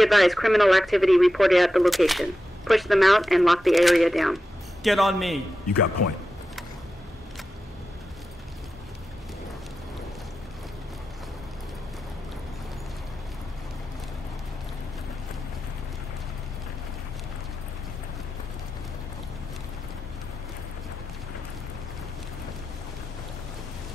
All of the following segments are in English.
Be advised, criminal activity reported at the location. Push them out and lock the area down. Get on me. You got point.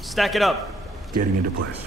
Stack it up. Getting into place.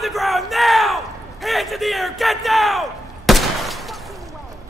On the ground now! Hands in the air, get down!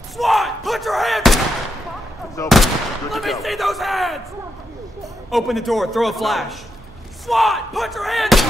SWAT, put your hands It's open. Good Let to me go. see those hands! Open the door, throw a flash. SWAT, put your hands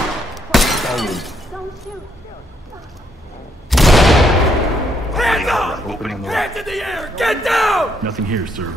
Hands up! Opening on the Hands in the air, get down! Nothing here, sir.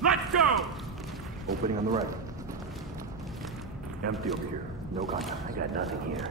Let's go! Opening on the right. Empty over here. No contact. I got nothing here.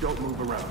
Don't move around.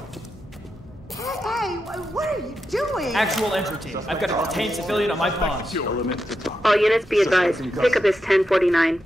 Hey, wh- what are you doing? Actual entry team. I've got a detained civilian on my pawn. Element to talk. All units be advised. in Pickup is 1049.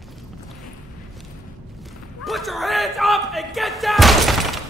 Put your hands up and get down!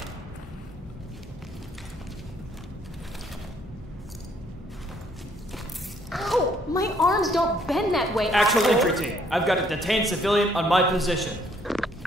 Ow! My arms don't bend that way. Actual entry team. I've got a detained civilian on my position.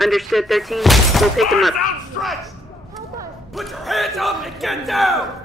Understood, 13. We'll pick him up. Outstretched! Put your hands up and get down!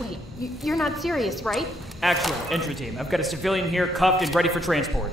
Wait, you- you're not serious, right? Actually, entry team. I've got a civilian here cuffed and ready for transport.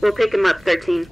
We'll pick him up, 13.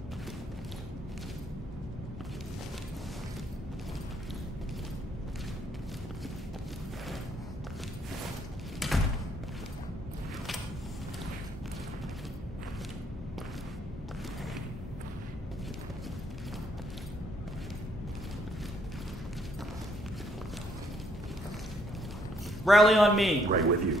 Rally on me. Right with you.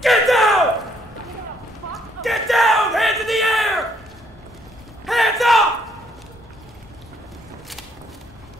Get down! Get down! Hands in the air! Hands up!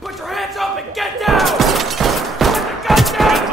Put your hands up and get down! Put the gun down!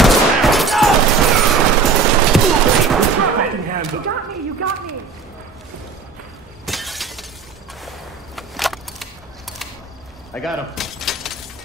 Fucking hands up. got me, you got me. I.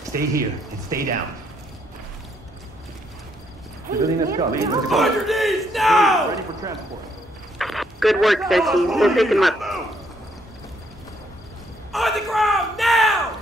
Stay here and stay down. Civilian has come. On your knees now! Ready for transport. Good work, 13. We'll pick him up. On the ground now!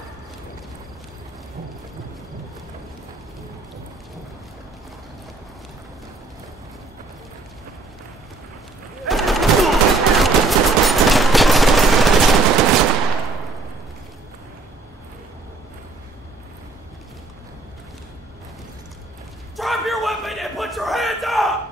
Drop your weapon and put your hands up!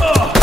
Ugh.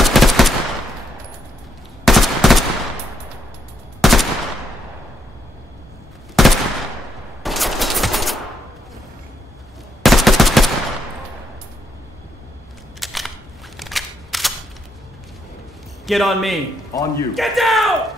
Get on me. On you. Get down!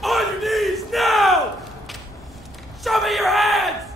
On your knees now! Show me your hands!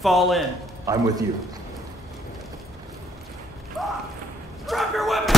Fall in. I'm with you. Drop your weapon!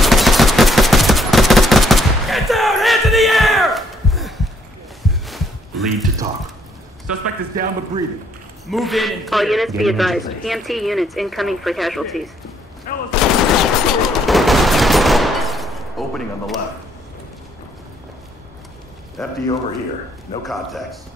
Get down! Hands in the air! Lead to talk. Suspect is down but breathing. Move in and All units be advised. place. PMT units incoming for casualties. Opening on the left. Empty over here. No contacts.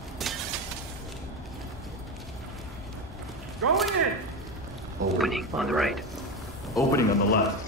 Going in! Opening on the right. Opening on the left.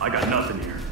I got nothing here. Here.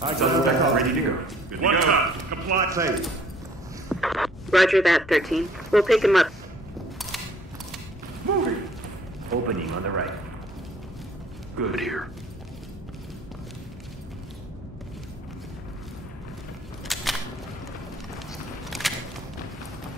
I Suspect is ready to go. One cut. Comply. Safe. Roger that, 13. We'll pick him up. Moving. Opening on the right. Good here.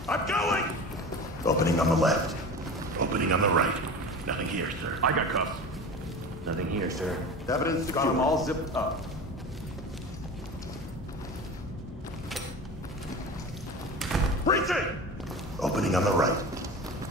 I'm going! Opening on the left. Opening on the right. Nothing here, sir. I got cuffs. Nothing here, sir. Evidence got them all zipped up. Breaching! Opening on the right.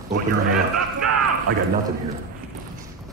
Put your hands up now! I got nothing here.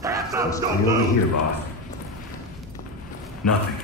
Hands up! What's Don't over move! here, boss? Nothing.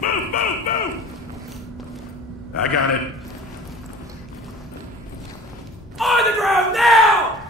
Move, move, move! I got it. On the ground now!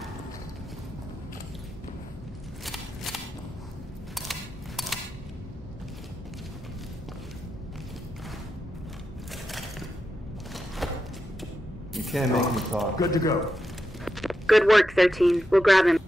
You can't make me talk. Good to go. Good work, 13. We'll grab him.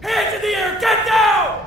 Hands in the air! Get down!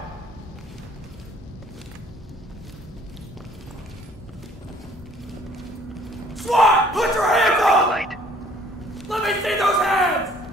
SWAT! Put your hands up! Light. Let me see those hands!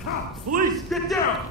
Cops! Police! Get down!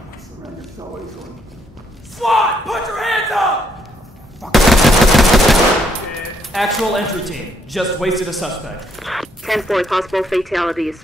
SWAT! Put your hands up! Actual entry team. Just wasted a suspect. 10-4, possible fatalities.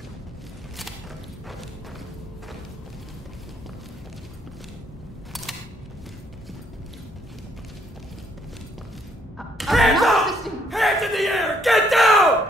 Hands up! Hands in the air! Get down!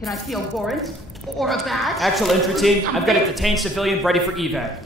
Can I see a warrant? Or a badge? Actual entry team. I've got a detained civilian ready for evac.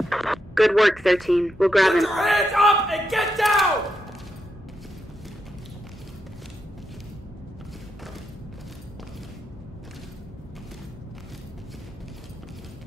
Good work, 13. We'll grab Put him. your hands up and get down!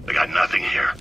I got nothing here.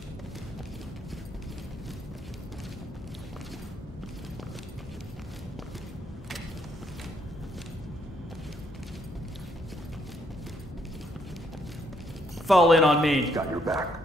Fall in on me. Got your back.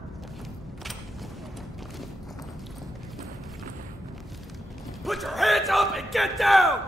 Put your hands up and get down!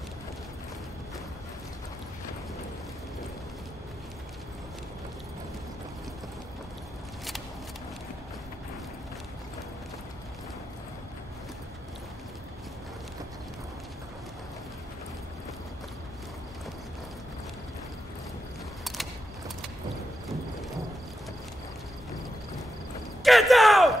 Get down!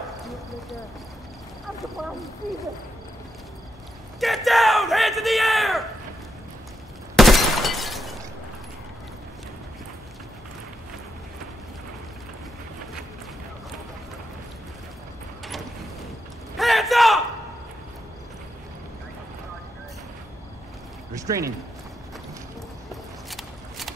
Get down! Hands in the air! Hands up! Restraining.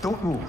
Don't move.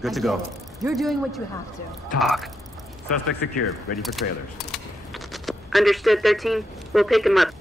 Good to go. You're doing what you have to. Talk. Suspect secured. Ready for trailers. Understood, 13. We'll pick him up.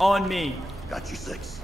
On me. Got you six.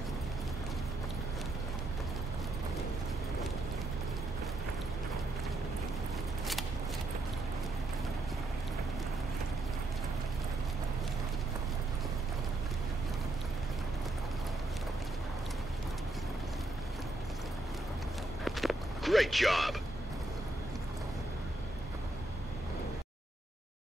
Great job.